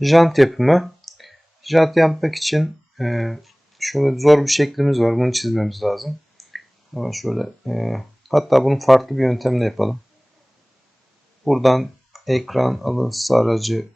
Jant yapımı. Jant yapmak için e, şöyle zor bir şeklimiz var. Bunu çizmemiz lazım. Ama şöyle e, hatta bunun farklı bir yöntemle yapalım. Buradan ekran alıntısı aracı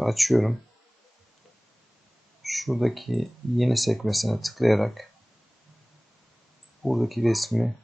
açıyorum. Şuradaki yeni sekmesine tıklayarak buradaki resmi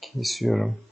kesiyorum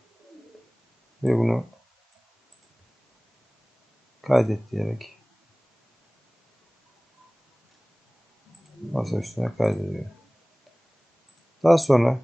ve bunu kaydet diyerek masa üstüne kaydediyorum. Daha sonra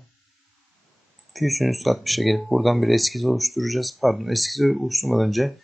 Fusion 360'a gelip buradan bir eskiz oluşturacağız. Pardon eskizi oluşturmadan önce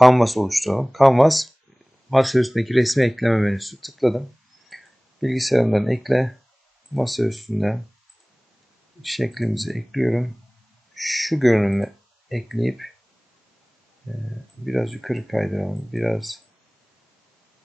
Canvas oluşturalım. Canvas masa üstündeki resmi ekleme menüsü. Tıkladım. Bilgisayarımdan ekle. Masa üstünden şeklimizi ekliyorum. Şu görünümü ekleyip e, biraz yukarı kaydıralım. Biraz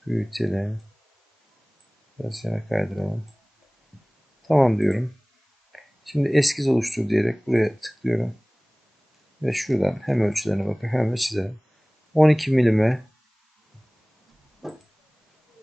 büyütelim. Biraz yana kaydıralım. Tamam diyorum. Şimdi eskiz oluştur diyerek buraya tıklıyorum. Ve şuradan hem ölçülerine bakın hem de çizelim. 12 milime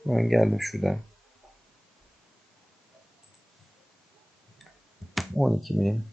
ben geldim şuradan. 12 milim.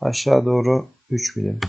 Aşağı doğru 3 milim.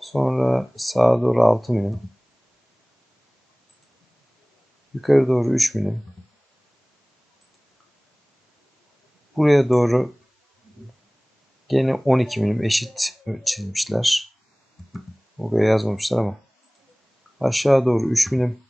Sonra sağa doğru 6 milim. Yukarı doğru 3 milim. Buraya doğru gene 12 milim eşit çizmişler. Buraya yazmamışlar ama. Aşağı doğru 3 milim.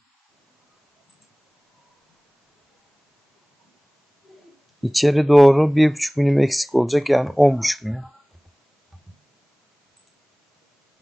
İçeri doğru 1,5 milim eksik olacak yani 10,5 milim.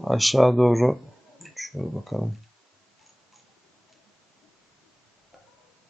Aşağı doğru şöyle bakalım.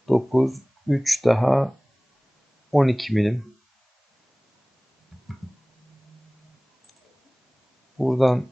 9 3 daha 12 milim. Buradan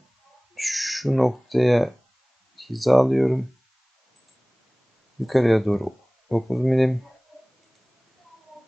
şu noktaya hizalıyorum. Yukarıya doğru 9 milim.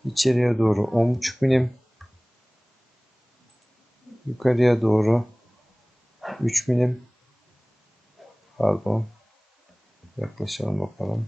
İçeriye doğru 10,5 milim. Yukarıya doğru 3 milim. Pardon. Yaklaşalım bakalım.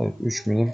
Evet 3 milim.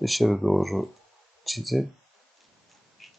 Dışarı doğru çizip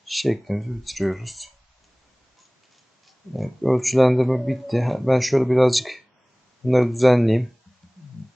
şeklimizi bitiriyoruz. Evet, ölçülendirme bitti. Ben şöyle birazcık bunları düzenleyeyim.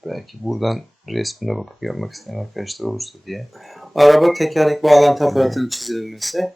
Belki buradan resmine bakıp yapmak isteyen arkadaşlar olursa diye. Araba tekerlek bağlantı aparatının çizilmesi.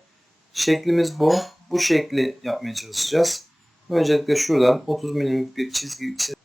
Şeklimiz bu. Bu şekli yapmaya çalışacağız. Öncelikle şuradan 30 milimlik bir çizgi çiz.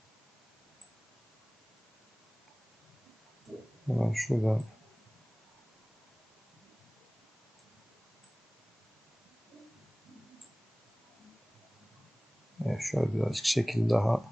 Hemen şuradan şöyle birazcık şekil daha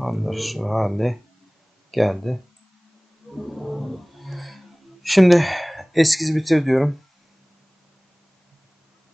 anlaşılır hale geldi. Şimdi eskiz bitir diyorum.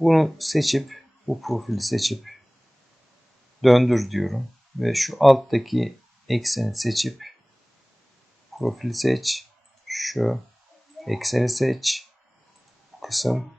Bunu seçip bu profili seçip döndür diyorum. Ve şu alttaki ekseni seçip profili seç. Şu ekseni seç. Bu kısım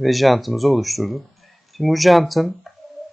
ve jantımızı oluşturduk. Şimdi bu jantın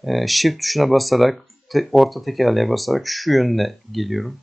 e, shift tuşuna basarak te, orta tekerleğe basarak şu yönüne geliyorum.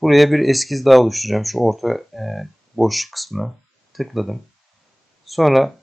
Buraya bir eskiz daha oluşturacağım. Şu orta e, boşluk kısmına tıkladım. Sonra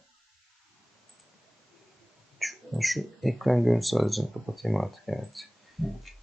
şu, şu ekran görüntüsü aracını kapatayım artık. Evet.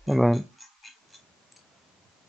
Hemen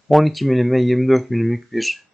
12 milim ve 24 milimlik bir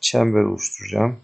çember oluşturacağım.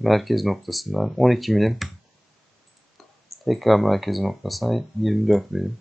Merkez noktasından 12 milim tekrar merkez noktasına 24 milim.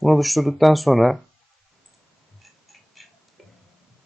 Bunu oluşturduktan sonra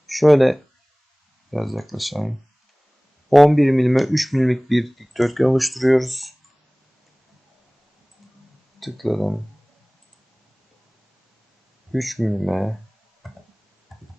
şöyle biraz yaklaşayım. 11 milime 3 milimlik bir dikdörtgen oluşturuyoruz. Tıkladım. 3 milime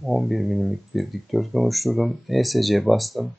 11 milimlik bir dikdörtgen oluşturdum. ESC'ye bastım.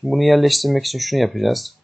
Şimdi bunu yerleştirmek için şunu yapacağız.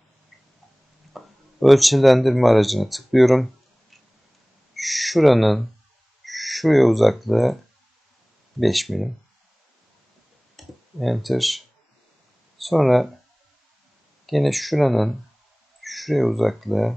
Ölçülendirme aracına tıklıyorum. Şuranın Şuraya uzaklığı 5 milim. Enter. Sonra gene şuranın şuraya uzaklığı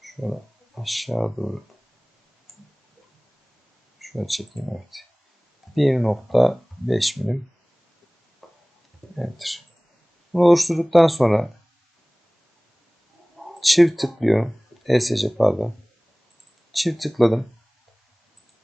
şöyle aşağı doğru şöyle çekeyim evet. 1.5 milim. Enter. Bunu oluşturduktan sonra çift tıklıyorum. ESC pardon. Çift tıkladım.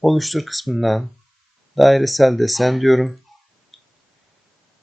Oluştur kısmından dairesel desen diyorum.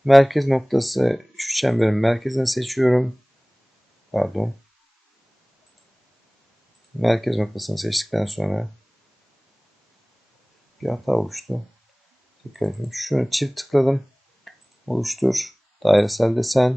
Merkez noktası şu çemberin merkezini seçiyorum. Pardon. Merkez noktasını seçtikten sonra bir hata oluştu. Tekrar yapayım. Şunu çift tıkladım. Oluştur. Dairesel desen.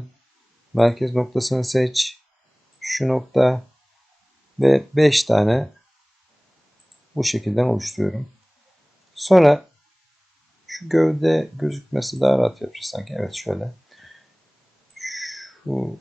Merkez noktasını seç. Şu nokta ve 5 tane bu şekilde oluşturuyorum. Sonra şu gövde gözükmesi daha rahat yapacağız sanki. Evet şöyle. Şu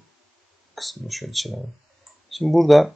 kısmını şöyle çizelim. Şimdi burada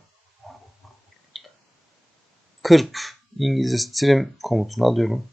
kırp İngilizce trim komutunu alıyorum.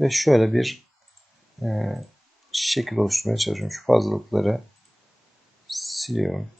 Ve şöyle bir e, şekil oluşturmaya çalışıyorum. Şu fazlalıkları siliyorum.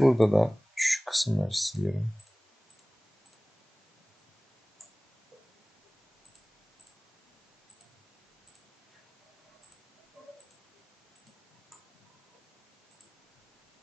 Burada da şu kısımları siliyorum.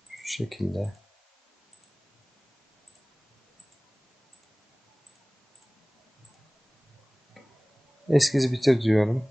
Şu şekilde. Eskizi bitir diyorum.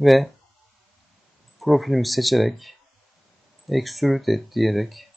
Ve profilimi seçerek extrude et diyerek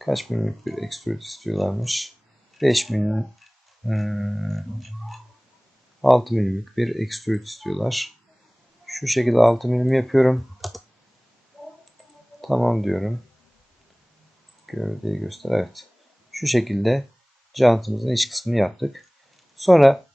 kaç milimlik bir extrude istiyorlarmış. 5 milim hmm, 6 milimlik bir extrude istiyorlar. Şu şekilde 6 milim yapıyorum. Tamam diyorum. Gövdeyi göster. Evet. Şu şekilde jantımızın iç kısmını yaptık. Sonra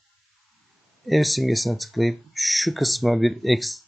ev simgesine tıklayıp şu kısma bir eks,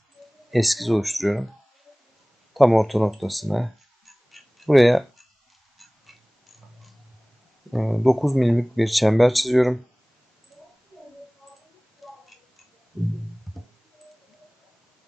eskiz oluşturuyorum. Tam orta noktasına. Buraya 9 e, milimlik bir çember çiziyorum.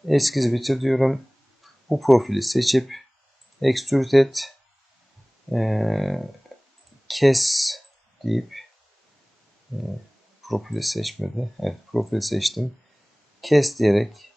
Eskizi bitir diyorum. Bu profili seçip extrude et e, kes deyip e, profili seçmedi. Evet profili seçtim. Kes diyerek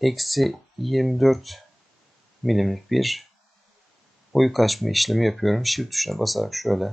eksi 24 milimlik bir oyuk açma işlemi yapıyorum. Shift tuşuna basarak şöyle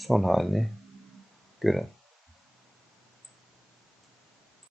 son halini görelim.